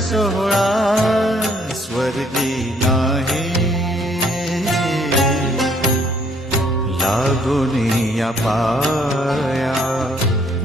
सोहळा स्वर्गी नाही. लागून या पाया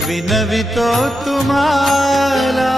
विनवितो तुम्हाला.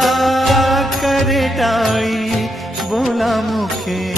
करे टाळी बोला मुखे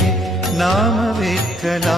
नाम विठ्ठलाचे.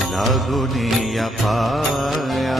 लागून या पाया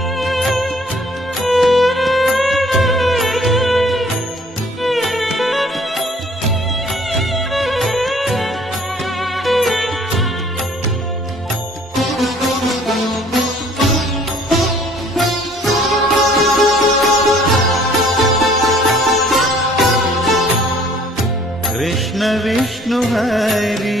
कृष्ण विष्णु हरी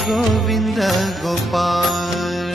गोविंद गोपाल।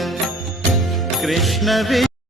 कृष्ण